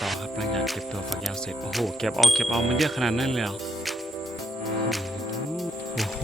ต่อครับหลังจากเก็บตัวฝักยาวเสร็จ โอ้โห เก็บเอาเก็บเอามันเยอะขนาดนั้นเลยเหรอโอ้โห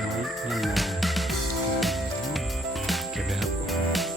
น้อยนั่นไงเก็บเลยครับ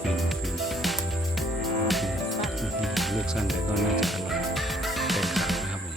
ฟินฟินฟินลูกสั้นแต่ก็น่าจะอร่อยแตงขาวนะครับผม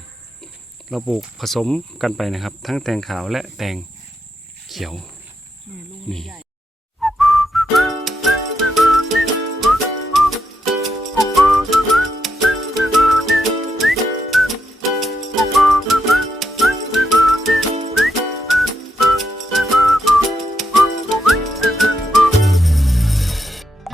เราปลูกผสมกันไปนะครับ ทั้งแตงขาวและแตงเขียวนี่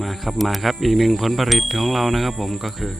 มาครับมาครับอีกหนึ่งผลผลิตของเรานะครับ ผมก็คือ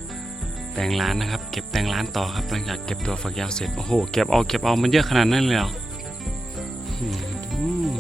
แตงร้านนะครับ เก็บแตงร้านต่อครับหลังจากเก็บตัวฝักยาวเสร็จโอ้โหเก็บเอาเก็บเอามันเยอะขนาดนั้นเลยเหรออืม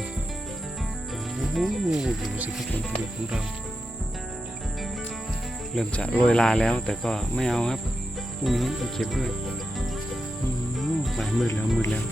โอ้โหดูสิครับผลผลิตของเรา เริ่มจะโรยลาแล้ว แต่ก็ไม่เอาครับพรุ่งนี้เอาเก็บด้วยอืมไปมืดแล้วมืดแล้ว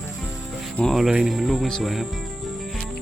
อ๋อเอาเลยนี่มันลูกไม่สวยครับ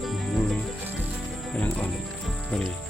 โอ้โหกำลังอ่อนพอดีนี่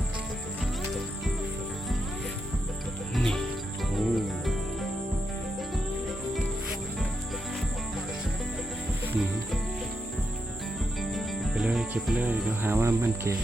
เก็บเลยเดี๋ยวหาว่ามันเก๋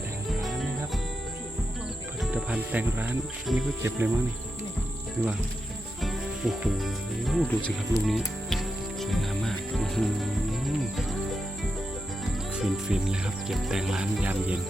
แต่งร้านนะครับ ผลิตภัณฑ์แต่งร้านอันนี้ก็เก็บเลยมั้งนี่หรือว่าโอ้โหดูสิครับลูกนี้สวยงามมากฟินฟินๆเลยครับเก็บแต่งร้านยามเย็น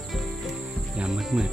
ยามมืดมืด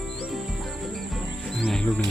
ๆยังไงลูกนึ่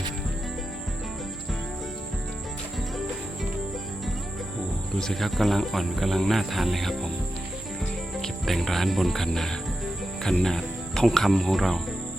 ดูสิครับกำลังอ่อนกำลังน่าทานเลยครับผม เก็บแต่งร้านบนคันนาคันนาทองคำของเรา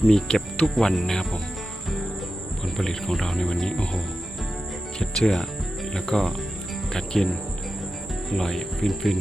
มีเก็บทุกวันนะครับผม ผลผลิตของเราในวันนี้โอ้โหเค็ดเชื่อ แล้วก็กัดกินอร่อยฟินฟิน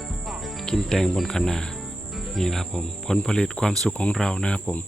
ๆกินแตงบนคันนานี่นะครับผมผลผลิตความสุขของเรานะครับผม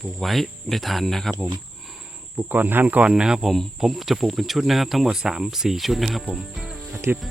ปลูกไว้ได้ทานนะครับผมปลูกก่อนทานก่อนนะครับผมผมจะปลูกเป็นชุดนะครับทั้งหมด 3 4 ชุดนะครับผม อาทิตย์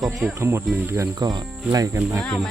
ก็ปลูกทั้งหมด1เดือนก็ไล่กันมาเป็น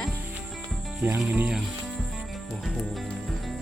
ยังอันนี้ยัง โอ้โห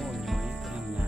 น้อยน้ำยา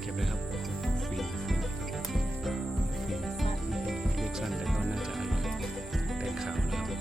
เก็บเลยครับฟินฟินฟินลูกสั้นแต่ก็น่าจะอร่อยแตงขาวนะครับผม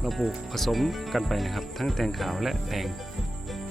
เราปลูกผสมกันไปนะครับ ทั้งแตงขาวและแตง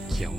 เขียว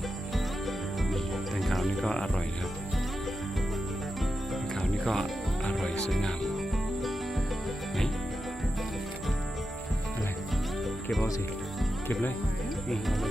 นี่แตงขาวนี่ก็อร่อยนะครับแตงขาวนี่ก็อร่อยสวยงาม เก็บเอาสิ เก็บเลยนี่เอาเลย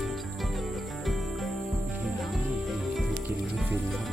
อื้อหือกินทั้งฟินครับ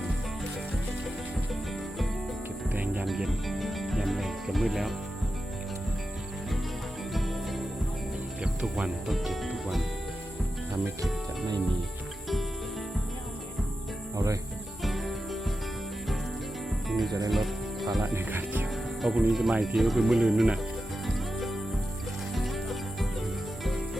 เก็บแตงยามเย็นยามเลยเก็บมืดแล้ว เก็บทุกวันต้องเก็บทุกวันถ้าไม่เก็บจะไม่มี เอาเลยพรุ่งนี้จะได้ลดภาระในการเก็บเพราะพรุ่งนี้จะมาอีกทีก็คือมื้อลืนนู่นน่ะ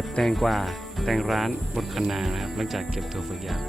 ก็บแตงกวาแตงร้านบนคันนานะครับ หลังจากเก็บตัวฝักยาว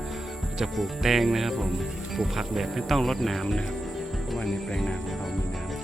ก็จะปลูกแตงนะครับผมปลูกผักแบบไม่ต้องรดน้ำนะครับ เพราะว่าในแปลงนาของเรามีน้ำ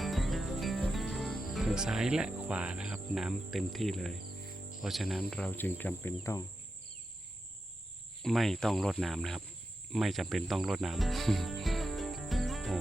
ทางซ้ายและขวานะครับ น้ำเต็มที่เลย เพราะฉะนั้นเราจึงจำเป็นต้อง ไม่ต้องรดน้ำนะครับ ไม่จำเป็นต้องรดน้ำโอ้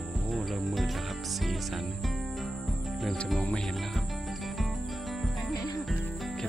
เริ่มมืดแล้วครับ สีสัน เริ่มจะมองไม่เห็นแล้วครับ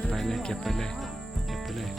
ไปเลยเก็บไปเลยเก็บไปเลย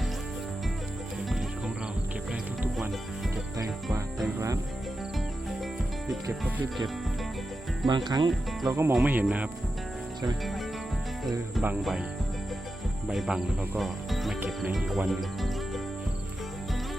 ผลผลิตของเราเก็บได้ทุกๆวัน เก็บแตงกวาแตงร้านรีบเก็บก็รีบเก็บบางครั้งเราก็มองไม่เห็นนะครับ ใช่ไหมเออบางใบ ใบบังเราก็มาเก็บในอีกวันหนึ่ง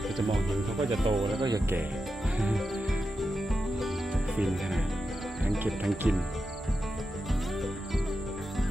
ก็จะมองเห็นเขาก็จะโตแล้วก็จะแก่ฟินขนาดทั้งเก็บทั้งกิน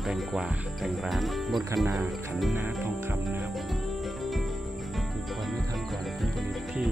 แปลงกว่าแต่งร้านบนคณาขันนาทองคำนะปลูกควรไม่ทำก่อนเป็นผลิตที่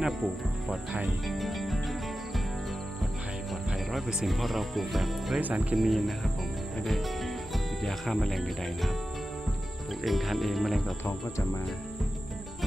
น่าปลูกปลอดภัย ปลอดภัยปลอดภัยร้อยเปอร์เซ็นต์เพราะเราปลูกแบบไร้สารเคมีนะครับผมไม่ได้ติดยาฆ่าแมลงใดๆนะครับปลูกเองทานเองแมลงต่าทองก็จะมา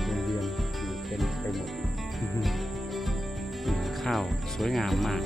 เวียนอยู่เป็นไปหมดข้าวสวยงามมาก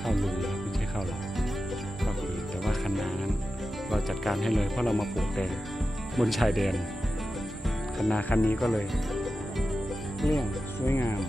ข้าวลุงครับไม่ใช่ข้าวหลอก แต่ว่าคันนานั้นเราจัดการให้เลยเพราะเรามาปลูกแดงบนชายแดนคันนาคันนี้ก็เลยเกลี้ยงสวยงาม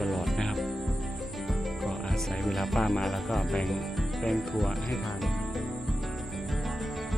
ตลอดนะครับ ก็อาศัยเวลาป้ามาแล้วก็แบ่งแบ่งถั่วให้ทาน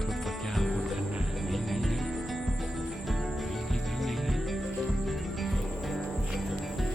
ถั่วฝักยาวบนคันนาไหนไหนไหนไหนไหนไหนไหน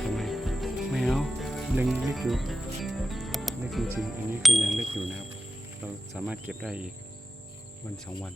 ทำไมไม่เอาเล็งเล็กอยู่เล็กจริงๆอันนี้คือยังเล็กอยู่นะครับ เราสามารถเก็บได้อีกวันสองวัน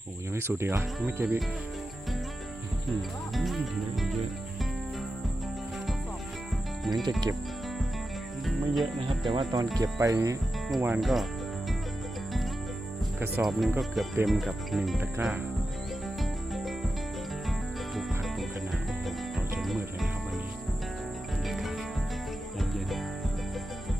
โอ้ยังไม่สุดดีเหรอยังไม่เก็บอีกอืมเยอะเหมือนจะเก็บไม่เยอะนะครับ แต่ว่าตอนเก็บไปเมื่อวานก็ กระสอบหนึ่งก็เกือบเต็มกับหนึ่งตะกร้า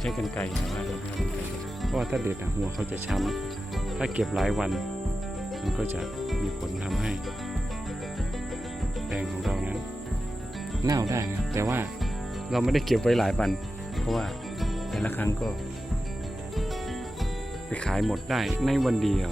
ใช้กันไกรแต่ว่าเราไม่เอากรรไกรเพราะว่าถ้าเด็ดหัวเขาจะช้ำถ้าเก็บหลายวัน มันก็จะมีผลทำให้แปลงของเรานั้นเน่าได้นะแต่ว่าเราไม่ได้เก็บไว้หลายวัน เพราะว่าแต่ละครั้งก็ ไปขายหมดได้ในวันเดียว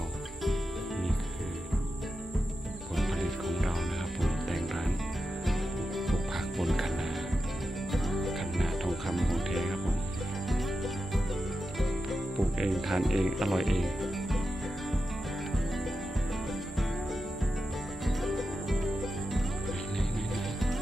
ทานเองอร่อยเอง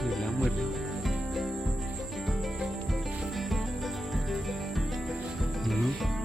มืดแล้วมืดแล้วอืม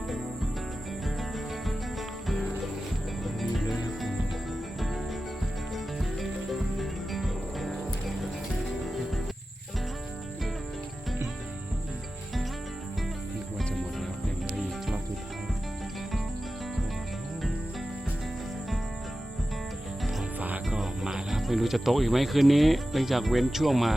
มาแล้ว ไม่รู้จะตกอีกไหมคืนนี้หลังจากเว้นช่วงมา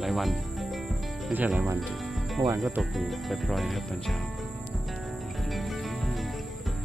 หลายวัน ไม่ใช่หลายวัน เมื่อวานก็ตกอยู่ไปล่อยนะครับตอนเช้า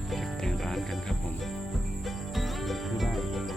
เก็บแต่งร้านกันครับผมเก็บผู้ได้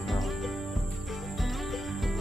เรา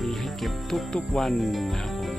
มีให้เก็บทุกๆวันนะครับผม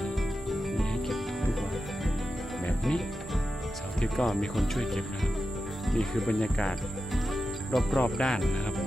มีให้เก็บทุกๆวันแบบนี้เสาร์อาที่ก็มีคนช่วยเก็บนะครับนี่คือบรรยากาศรอบๆด้านนะครับ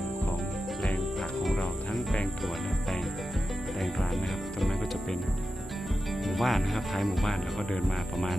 บ้านนะครับท้ายหมู่บ้านแล้วก็เดินมาประมาณ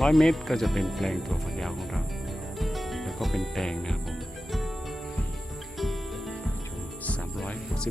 ร้อยเมตร ก็จะเป็นแปลงถั่วฝักยาวของเรา แล้วก็เป็นแตงนะครับผมชม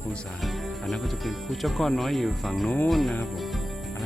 360องศาอันนั้นก็จะเป็นภูเจ้าก้อนน้อยอยู่ฝั่งโน้นนะครับผมอะไร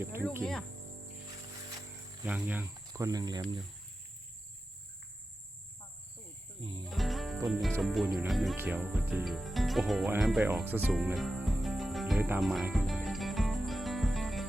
ก็บแล้วทั้งลูกกินเนี่ยยังยังก้นยังแหลมอยู่อืมต้นยังสมบูรณ์อยู่นะยังเขียวกว่าจีอยู่ โอ้โห อันนั้นไปออกซะสูงเลยเลยตามไม้ขึ้นไป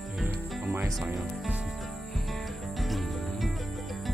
เออเอาไม้สอยเอาอืม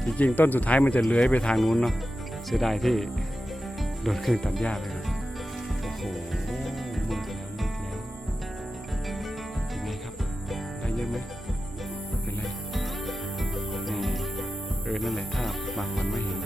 จริงๆต้นสุดท้ายมันจะเลื้อยไปทางนู้นเนาะเสียดายที่โดนเครื่องตัดหญ้าไปครับโอ้โห เยอะไหมเป็นไรอืมเออนั่นแหละถ้าบางวันไม่เห็น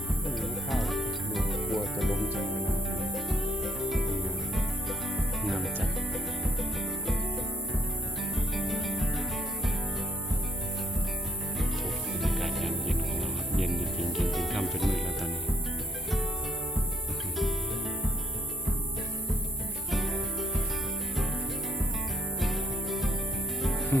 กิน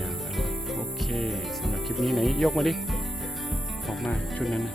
อย่างอร่อยโอเคสำหรับคลิปนี้ไหนยกมาดิ ออกมาชุดนั้นนะ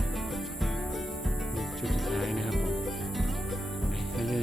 ชุดสุดท้ายนะครับผมไม่ใช่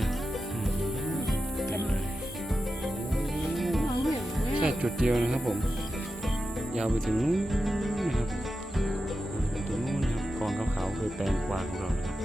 เต็มเลยแค่จุดเดียวนะครับผม ยาวไปถึงนะครับตรงนู้นนะครับกองขาวๆคือแปลงกวางของเรานะครับ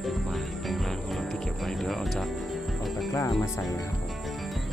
แปลงกวางแปลงลานของเราที่เก็บไว้เดี๋ยวเราจะ ตะกร้ามาใส่นะครับผม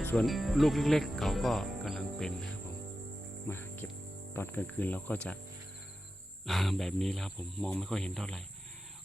ส่วนลูกเล็กๆเขาก็กำลังเป็นนะครับผมมาเก็บตอนกลางคืนเราก็จะแบบนี้แล้วผมมองไม่ค่อยเห็นเท่าไหร่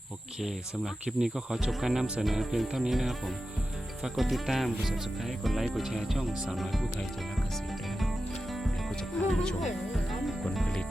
โอเคสำหรับคลิปนี้ก็ขอจบการนำเสนอเพียงเท่านี้นะครับผมฝากกดติดตามกด subscribe กดไลค์กดแชร์ช่องสาวน้อยผู้ไทยใจรักเกษตรด้วยนะครับแล้วก็จะพามาชมผลผลิต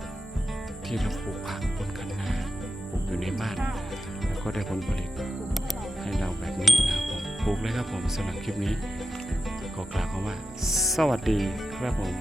ที่เราปลูกผักบนคันนาปลูกอยู่ในบ้าน แล้วก็ได้ผลผลิตให้เราแบบนี้นะครับ ถูกเลยครับผมสำหรับคลิปนี้ก็กล่าวคำว่า สวัสดีครับผม